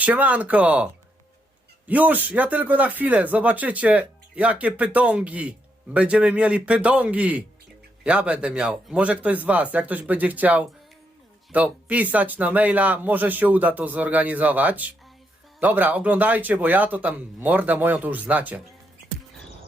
Siemanko! Już, ja tylko na chwilę, zobaczycie jakie pytongi. Będziemy mieli pydongi. Ja będę miał. Może ktoś z was, jak ktoś będzie chciał, to pisać na maila, może się uda to zorganizować. Dobra, oglądajcie, bo ja to tam mordę moją to już znacie.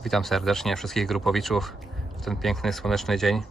Witam serdecznie wszystkich grupowiczów w ten piękny, słoneczny dzień.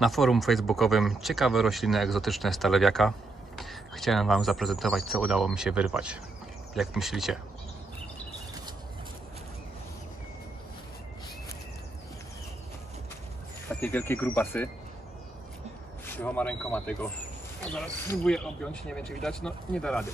Na forum facebookowym Ciekawe rośliny egzotyczne Stalewiaka chciałem Wam zaprezentować, co udało mi się wyrwać. Jak myślicie? Takie wielkie grubasy. Dwoma rękoma tego. No zaraz spróbuję objąć, nie wiem czy widać, no nie da rady.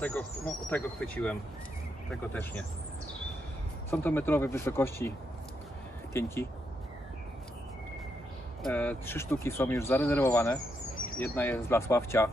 Tego, no, tego chwyciłem, tego też nie. Są to metrowe wysokości pieńki. E, trzy sztuki są już zarezerwowane. Jedna jest dla Sławcia,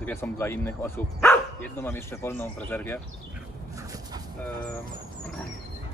dwie są dla innych osób. Jedną mam jeszcze wolną w rezerwie.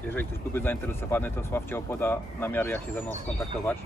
Jeżeli ktoś byłby zainteresowany, to Sławcio poda namiary, jak się ze mną skontaktować.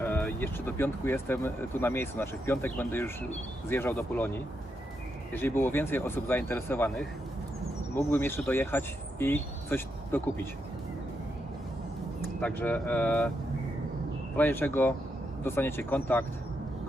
E, jeszcze do piątku jestem tu na miejscu, znaczy w piątek będę już zjeżdżał do Polonii. Jeżeli było więcej osób zainteresowanych, mógłbym jeszcze dojechać i coś dokupić. Także e, w razie czego dostaniecie kontakt,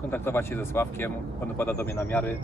kontaktować się ze Sławkiem, on poda do mnie namiary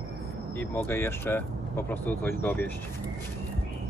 i mogę jeszcze po prostu coś dowieść.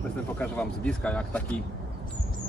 Zresztą pokażę Wam z bliska, jak taki,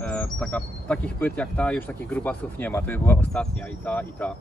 e, taka, takich płyt jak ta, już takich grubasów nie ma. To była ostatnia i ta, i ta.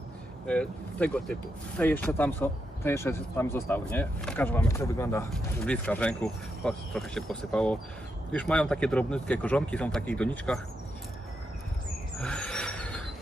E, tego typu. Te jeszcze tam są, te jeszcze tam zostały, nie? Pokażę Wam, jak to wygląda z bliska w ręku. O, trochę się posypało. Już mają takie drobniutkie korzonki, są w takich doniczkach.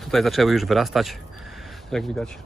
Tutaj zaczęły już wyrastać, jak widać.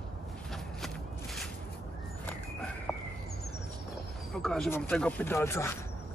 Pokażę Wam tego pydalca.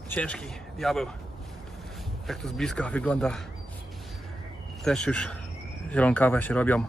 Ciężki diabeł. Jak to z bliska wygląda. Też już zielonkawe się robią.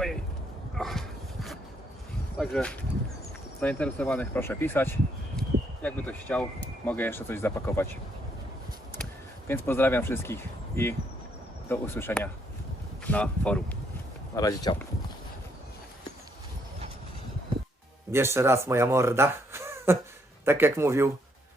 Ojej. Także zainteresowanych proszę pisać. Jakby ktoś chciał, mogę jeszcze coś zapakować. Więc pozdrawiam wszystkich i do usłyszenia na forum. Na razie ciao. Jeszcze raz moja morda. tak jak mówił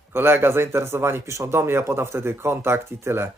kolega, zainteresowani piszą do mnie, ja podam wtedy kontakt i tyle.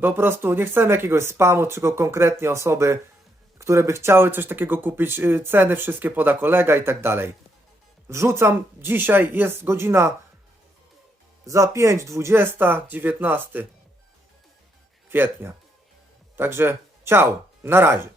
Po prostu nie chcemy jakiegoś spamu, tylko konkretnie osoby, które by chciały coś takiego kupić. y, Ceny wszystkie poda kolega i tak dalej. Wrzucam dzisiaj, jest godzina za 5, 20, 19 kwietnia. Także ciao, na razie.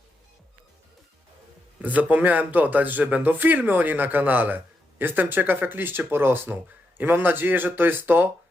Zapomniałem dodać, że będą filmy o niej na kanale. Jestem ciekaw, jak liście porosną. I mam nadzieję, że to jest to,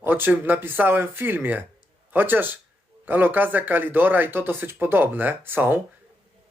o czym napisałem w filmie. Chociaż alokazja Kalidora i to dosyć podobne są.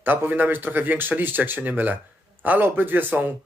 Ta powinna mieć trochę większe liście, jak się nie mylę. Ale obydwie są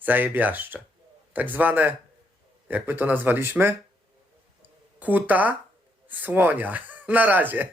zajebiaszcze. Tak zwane, jak my to nazwaliśmy? Kuta słonia. Na razie.